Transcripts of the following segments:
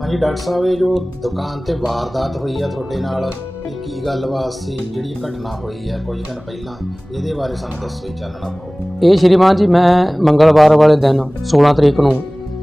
ਹਾਂਜੀ, ਡਾਕਟਰ ਸਾਹਿਬ, ਇਹ ਜੋ ਦੁਕਾਨ ਤੇ ਵਾਰਦਾਤ ਹੋਈ ਆ ਤੁਹਾਡੇ ਨਾਲ, ਇਹ ਕੀ ਗੱਲਬਾਤ ਸੀ ਜਿਹੜੀ ਘਟਨਾ ਹੋਈ ਆ ਕੁਝ ਦਿਨ ਪਹਿਲਾਂ, ਇਹਦੇ ਬਾਰੇ ਸਾਨੂੰ ਦੱਸੋ ਜੀ, ਚਾਨਣਾ ਪਾਓ। ਇਹ ਸ਼੍ਰੀਮਾਨ ਜੀ, ਮੈਂ ਮੰਗਲਵਾਰ ਵਾਲੇ ਦਿਨ 16 ਤਰੀਕ ਨੂੰ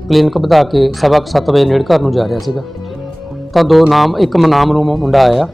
ਕਲੀਨਿਕ ਵਧਾ ਕੇ ਸਵਾ ਕੁ ਸੱਤ ਵਜੇ ਨੇੜ ਘਰ ਨੂੰ ਜਾ ਰਿਹਾ ਸੀਗਾ। ਤਾਂ ਦੋ ਨਾਮ, ਇੱਕ ਨਾਮ ਨੂੰ ਮੁੰਡਾ ਆਇਆ।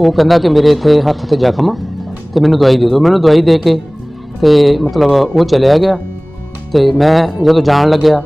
ਉਹ ਕਹਿੰਦਾ ਕਿ ਮੇਰੇ ਇੱਥੇ ਹੱਥ ਤੇ ਜ਼ਖਮ ਆ ਤੇ ਮੈਨੂੰ ਦਵਾਈ ਦੇ ਦਿਓ। ਮੈਨੂੰ ਦਵਾਈ ਦੇ ਕੇ ਤੇ ਮਤਲਬ ਉਹ ਚਲਿਆ ਗਿਆ ਤੇ ਮੈਂ ਜਦੋਂ ਜਾਣ ਲੱਗਿਆ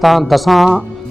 ਤਾਂ 10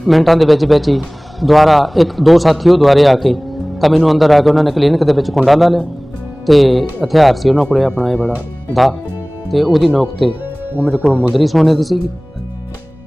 ਮਿੰਟਾਂ ਦੇ ਵਿੱਚ ਵਿੱਚ ਹੀ ਦੁਬਾਰਾ ਇੱਕ ਦੋ ਸਾਥੀ ਉਹ ਦੁਆਰੇ ਆ ਕੇ ਤਾਂ ਮੈਨੂੰ ਅੰਦਰ ਆ ਕੇ ਉਹਨਾਂ ਨੇ ਕਲੀਨਿਕ ਦੇ ਵਿੱਚ ਕੁੰਡਾ ਲਾ ਲਿਆ ਤੇ ਹਥਿਆਰ ਸੀ ਉਹਨਾਂ ਕੋਲੇ ਆਪਣਾ ਇਹ ਬੜਾ ਦਾ ਤੇ ਉਹਦੀ ਨੋਕ ਤੇ ਉਹ ਮੇਰੇ ਕੋਲ ਮੁੰਦਰੀ ਸੋਨੇ ਦੀ ਸੀਗੀ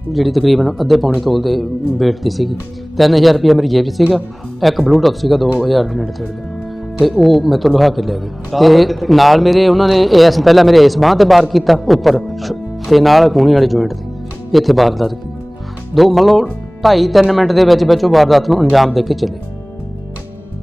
ਜਿਹੜੀ ਤਕਰੀਬਨ ਅੱਧੇ ਪੌਣੇ ਤੋਲ ਦੇ weight ਦੀ ਸੀਗੀ। 3000 ਰੁਪਏ ਮੇਰੀ ਜੇਬ 'ਚ ਸੀਗਾ ਇੱਕ ਬਲੂਟੁੱਥ ਸੀਗਾ 2000 ਦੇ ਨੇੜੇ ਤੇੜੇ ਤੇ ਉਹ ਮੇਰੇ ਤੋਂ ਲੁਹਾ ਕੇ ਲੈ ਗਏ। ਤੇ ਨਾਲ ਮੇਰੇ ਉਹਨਾਂ ਨੇ ਇਸ ਪਹਿਲਾਂ ਮੇਰੇ ਇਸ ਬਾਂਹ ਤੇ ਵਾਰ ਕੀਤਾ ਉੱਪਰ ਤੇ ਨਾਲ ਕੂਣੀ ਵਾਲੇ ਜੁਆਇੰਟ ਤੇ ਇੱਥੇ ਵਾਰਦਾਤ ਕੀਤੀ। ਦੋ ਮੰਨ ਲਓ 2.5 3 ਮਿੰਟ ਦੇ ਵਿੱਚ ਵਿੱਚ ਉਹ ਵਾਰਦਾਤ ਨੂੰ ਅੰਜਾਮ ਦੇ ਕੇ ਚਲੇ।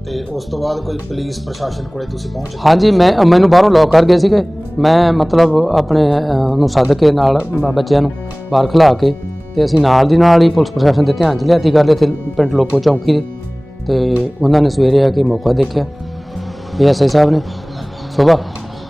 ਤੇ ਉਸ ਤੋਂ ਬਾਅਦ ਕੋਈ ਪੁਲਿਸ ਪ੍ਰਸ਼ਾਸਨ ਕੋਲੇ ਤੁਸੀਂ ਪਹੁੰਚ ਗਏ? ਹਾਂਜੀ ਮੈਂ ਮੈਨੂੰ ਬਾਹਰੋਂ ਲੌਕ ਕਰ ਗਏ ਸੀਗੇ। ਮੈਂ ਮਤਲਬ ਆਪਣੇ ਨੂੰ ਸੱਦ ਕੇ ਨਾਲ ਬੱਚਿਆਂ ਨੂੰ ਬਾਹਰ ਖਲਾ ਕੇ ਤੇ ਅਸੀਂ ਨਾਲ ਦੀ ਨਾਲ ਹੀ ਪੁਲਿਸ ਪ੍ਰਸ਼ਾਸਨ ਦੇ ਧਿਆਨ 'ਚ ਲਿਆਤੀ ਗੱਲ ਇੱਥੇ ਪਿੰਡ ਲੋਪੋ ਚੌਂਕੀ ਦੇ। ਤੇ ਉਹਨਾਂ ਨੇ ਸਵੇਰੇ ਆ ਕੇ ਮੌਕਾ ਦੇਖਿਆ ਏਐਸਆਈ ਸਾਹਿਬ ਨੇ ਸਵੇਰ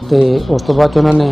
ਤੇ ਉਸ ਤੋਂ ਬਾਅਦ ਉਹਨਾਂ ਨੇ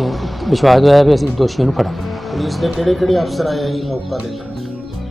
ਵਿਸ਼ਵਾਸ ਦਿਵਾਇਆ ਵੀ ਅਸੀਂ ਦੋਸ਼ੀਆਂ ਨੂੰ ਫੜਾਂਗੇ। ਪੁਲਿਸ ਦੇ ਕਿਹੜੇ ਕਿਹੜੇ ਅਫਸਰ ਆਏ ਆ ਜੀ ਮੌਕਾ ਦੇਖਣ?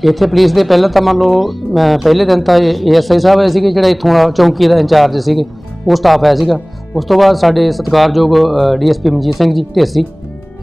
ਇੱਥੇ ਪੁਲਿਸ ਦੇ ਪਹਿਲਾਂ ਤਾਂ ਮੰਨ ਲਓ ਮੈਂ ਪਹਿਲੇ ਦਿਨ ਤਾਂ ਏਐਸਆਈ ਸਾਹਿਬ ਆਏ ਸੀਗੇ ਜਿਹੜਾ ਇੱਥੋਂ ਚੌਂਕੀ ਦਾ ਇੰਚਾਰਜ ਸੀਗੇ ਉਹ ਸਟਾਫ ਆਇਆ ਸੀਗਾ। ਉਸ ਤੋਂ ਬਾਅਦ ਸਾਡੇ ਸਤਿਕਾਰਯੋਗ ਡੀਐਸਪੀ ਮਨਜੀਤ ਸਿੰਘ ਜੀ ਢੇਸੀ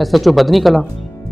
ਐਸਐਚਓ ਬਦਨੀ ਕਲਾਂ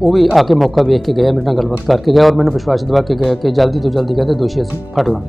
ਉਹ ਵੀ ਆ ਕੇ ਮੌਕਾ ਵੇਖ ਕੇ ਗਏ ਮੇਰੇ ਨਾਲ ਗੱਲਬਾਤ ਕਰਕੇ ਗਏ ਔਰ ਮੈਨੂੰ ਵਿਸ਼ਵਾਸ ਦਿਵਾ ਕੇ ਗਏ ਕਿ ਜਲਦੀ ਤੋਂ ਜਲਦੀ ਕਹਿੰਦੇ ਦੋਸ਼ੀ ਅਸੀਂ ਫੜ ਲਾਂਗੇ।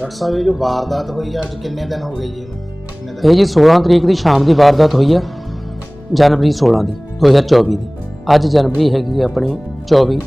ਡਾਕਟਰ ਸਾਹਿਬ ਇਹ ਜੋ ਵਾਰਦਾਤ ਹੋਈ ਆ ਅੱਜ ਕਿੰਨੇ ਦਿਨ ਹੋ ਗਏ ਜੀ ਇਹਨੂੰ? ਕਿੰਨੇ ਦਿਨ? ਇਹ ਜੀ 16 ਤਰੀਕ ਦੀ ਸ਼ਾਮ ਦੀ ਵਾਰਦਾਤ ਹੋਈ ਹੈ ਜਨਵਰੀ 16 ਦੀ 2024 ਦੀ। ਅੱਜ ਜਨਵਰੀ ਹੈਗੀ ਹੈ ਆਪਣੀ 24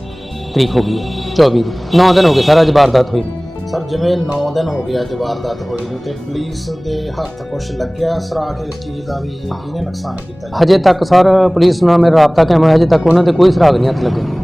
ਤਰੀਕ ਹੋ ਗਈ ਹੈ 24 ਦੀ। 9 ਦਿਨ ਹੋ ਗਏ ਸਾਰਾ ਅੱਜ ਵਾਰਦਾਤ ਹੋਈ। ਨੂੰ। ਸਰ ਜਿਵੇਂ 9 ਦਿਨ ਹੋ ਗਏ ਅੱਜ ਵਾਰਦਾਤ ਹੋਈ ਨੂੰ ਤੇ ਪੁਲਿਸ ਦੇ ਹੱਥ ਕੁਝ ਲੱਗਿਆ ਸਰਾਖ ਇਸ ਚੀਜ਼ ਦਾ ਵੀ ਇਹ ਕਿਹਨੇ ਨੁਕਸਾਨ ਕੀਤਾ ਜੀ? ਹਜੇ ਤੱਕ ਸਰ ਪੁਲਿਸ ਨਾਲ ਮੇਰਾ ਰਾਬਤਾ ਕਾਇਮ ਹੋਇਆ ਹਜੇ ਤੱਕ ਉਹਨਾਂ ਦੇ ਕੋਈ ਸੁਰਾਗ ਨਹੀਂ ਹੱਥ ਲੱਗੇ। ਤੇ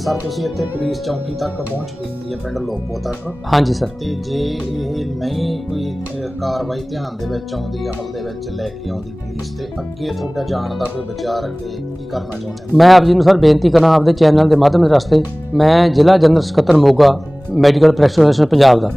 ਸਰ ਤੁਸੀਂ ਇੱਥੇ ਪੁਲਿਸ ਚੌਂਕੀ ਤੱਕ ਪਹੁੰਚ ਕੀਤੀ ਹੈ ਪਿੰਡ ਲੋਪੋ ਤੱਕ। ਹਾਂਜੀ ਸਰ। ਤੇ ਜੇ ਇਹ ਨਹੀਂ ਕੋਈ ਅਹ, ਕਾਰਵਾਈ ਧਿਆਨ ਦੇ ਵਿੱਚ ਆਉਂਦੀ ਅਮਲ ਦੇ ਵਿੱਚ ਲੈ ਕੇ ਆਉਂਦੀ ਪੁਲਿਸ ਤੇ ਅੱਗੇ ਤੁਹਾਡਾ ਜਾਣ ਦਾ ਕੋਈ ਵਿਚਾਰ ਅੱਗੇ ਕੀ ਕਰਨਾ ਚਾਹੁੰਦੇ ਹੋ? ਮੈਂ ਆਪ ਜੀ ਨੂੰ ਸਰ ਬੇਨਤੀ ਕਰਾਂ ਆਪਦੇ ਚੈਨਲ ਦੇ ਮਾਧਿਅਮ ਦੇ ਰਸਤੇ ਮੈਂ ਜ਼ਿਲ੍ਹਾ ਜਨਰਲ ਸਕੱਤਰ ਮੋਗਾ ਮੈਡੀਕਲ ਪ੍ਰੈਕਟੀਸ਼ਨਰ ਪੰਜਾਬ ਦਾ।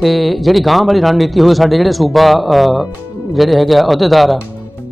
ਤੇ ਜਿਹੜੀ ਗਾਂਹ ਵਾਲੀ ਰਣਨੀਤੀ ਹੋਈ ਸਾਡੇ ਜਿਹੜੇ ਸੂਬਾ ਅ, ਜਿਹੜੇ ਹੈਗੇ ਆ ਅਹੁਦੇਦਾਰ ਆ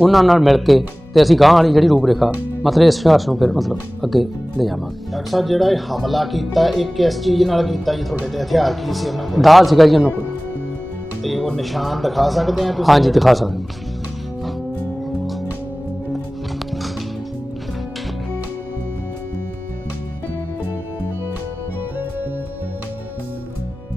ਉਹਨਾਂ ਨਾਲ ਮਿਲ ਕੇ ਤੇ ਅਸੀਂ ਗਾਂਹ ਵਾਲੀ ਜਿਹੜੀ ਰੂਪਰੇਖਾ ਮਤਲਬ ਇਸ ਸੰਘਰਸ਼ ਨੂੰ ਫਿਰ ਮਤਲਬ ਅੱਗੇ ਲੈ ਜਾਵਾਂਗੇ। ਡਾਕਟਰ ਸਾਹਿਬ ਜਿਹੜਾ ਇਹ ਹਮਲਾ ਕੀਤਾ ਇਹ ਕਿਸ ਚੀਜ਼ ਨਾਲ ਕੀਤਾ ਜੀ? ਤੁਹਾਡੇ ਤੇ ਹਥਿਆਰ ਕੀ ਸੀ ਉਹਨਾਂ ਕੋਲ? ਦਾਲ ਸੀਗਾ ਜੀ ਉਹਨਾਂ ਕੋਲ। ਤੇ ਉਹ ਨਿਸ਼ਾਨ ਦਿਖਾ ਸਕਦੇ ਆ ਤੁਸੀਂ? ਹਾਂਜੀ ਦਿਖਾ ਸਕਦੇ ਹਾਂ।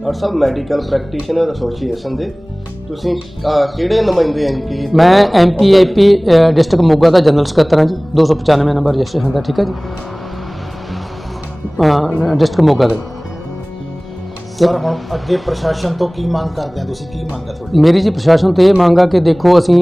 ਡਾਕਟਰ ਸਾਹਿਬ ਮੈਡੀਕਲ ਪ੍ਰੈਕਟੀਸ਼ਨਰ ਐਸੋਸੀਏਸ਼ਨ ਦੇ ਤੁਸੀਂ ਕਿਹੜੇ ਨੁਮਾਇੰਦੇ ਆ ਜੀ ਕੀ ਮੈਂ ਐਮਪੀਏਪੀ ਡਿਸਟ੍ਰਿਕਟ ਮੋਗਾ ਦਾ ਜਨਰਲ ਸਕੱਤਰ ਹਾਂ ਜੀ। 295 ਨੰਬਰ ਰਜਿਸਟ੍ਰੇਸ਼ਨ ਦਾ ਠੀਕ ਹੈ ਜੀ? ਡਿਸਟ੍ਰਿਕਟ ਮੋਗਾ ਦਾ। ਸਰ ਹੁਣ ਅੱਗੇ ਪ੍ਰਸ਼ਾਸਨ ਤੋਂ ਕੀ ਮੰਗ ਕਰਦੇ ਆ ਤੁਸੀਂ? ਕੀ ਮੰਗ ਆ ਤੁਹਾਡੀ? ਮੇਰੀ ਜੀ ਪ੍ਰਸ਼ਾਸਨ ਤੋਂ ਇਹ ਮੰਗ ਆ ਕਿ ਦੇਖੋ ਅਸੀਂ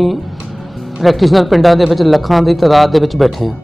ਪ੍ਰੈਕਟੀਸ਼ਨਰ ਪਿੰਡਾਂ ਦੇ ਵਿੱਚ ਲੱਖਾਂ ਦੀ ਤਾਦਾਦ ਦੇ ਵਿੱਚ ਬੈਠੇ ਹਾਂ।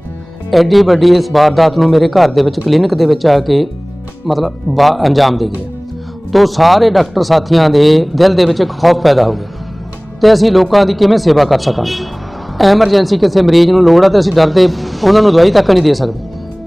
ਐਡੀ ਵੱਡੀ ਇਸ ਵਾਰਦਾਤ ਨੂੰ ਮੇਰੇ ਘਰ ਦੇ ਵਿੱਚ ਕਲੀਨਿਕ ਦੇ ਵਿੱਚ ਆ ਕੇ ਮਤਲਬ ਵਾ- ਅੰਜਾਮ ਦੇ ਗਿਆ ਤੋਂ ਸਾਰੇ ਡਾਕਟਰ ਸਾਥੀਆਂ ਦੇ ਦਿਲ ਦੇ ਵਿੱਚ ਇੱਕ ਖੌਫ ਪੈਦਾ ਹੋ ਗਿਆ ਤੇ ਅਸੀਂ ਲੋਕਾਂ ਦੀ ਕਿਵੇਂ ਸੇਵਾ ਕਰ ਸਕਾਂਗੇ? ਐਮਰਜੈਂਸੀ ਕਿਸੇ ਮਰੀਜ਼ ਨੂੰ ਲੋੜ ਆ ਤੇ ਅਸੀਂ ਡਰਦੇ ਉਹਨਾਂ ਨੂੰ ਦਵਾਈ ਤੱਕ ਨਹੀਂ ਦੇ ਸਕਦੇ।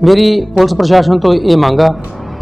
ਮੇਰੀ ਪੁਲਿਸ ਪ੍ਰਸ਼ਾਸਨ ਤੋਂ ਇਹ ਮੰਗ ਆ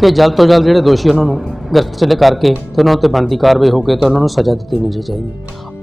ਕਿ ਜਲਦ ਤੋਂ ਜਲਦ ਜਿਹੜੇ ਦੋਸ਼ੀ ਉਹਨਾਂ ਨੂੰ ਗ੍ਰਿਫਤ ਕਰਕੇ ਤੇ ਉਹਨਾਂ ਉੱਤੇ ਬਣਦੀ ਕਾਰਵਾਈ ਹੋ ਕੇ ਤੇ ਉਹਨਾਂ ਨੂੰ ਸਜ਼ਾ ਦਿੱਤੀ ਨਹੀਂ ਚਾਹੀਦੀ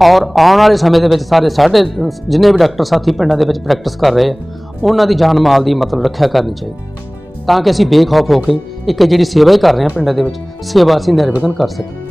ਔਰ ਆਉਣ ਵਾਲੇ ਸਮੇਂ ਦੇ ਵਿੱਚ ਸਾਰੇ ਸਾਡੇ ਜਿੰਨੇ ਵੀ ਡਾਕਟਰ ਸਾਥੀ ਪਿੰਡਾਂ ਦੇ ਵਿੱਚ ਪ੍ਰੈਕਟਿਸ ਕਰ ਰਹੇ ਆ, ਉਹਨਾਂ ਦੀ ਜਾਨ ਮਾਲ ਦੀ ਮਤਲਬ ਰੱਖਿਆ ਕਰਨੀ ਚਾਹੀਦੀ ਤਾਂ ਕਿ ਅਸੀਂ ਬੇਖੌਫ ਹੋ ਕੇ ਇੱਕ ਜਿਹੜੀ ਸੇਵਾ ਹੀ ਕਰ ਰਹੇ ਹਾਂ ਪਿੰਡਾਂ ਦੇ ਵਿੱਚ, ਸੇਵਾ ਅਸੀਂ ਨਿਰਵਿਘਨ ਕਰ ਸਕੀਏ।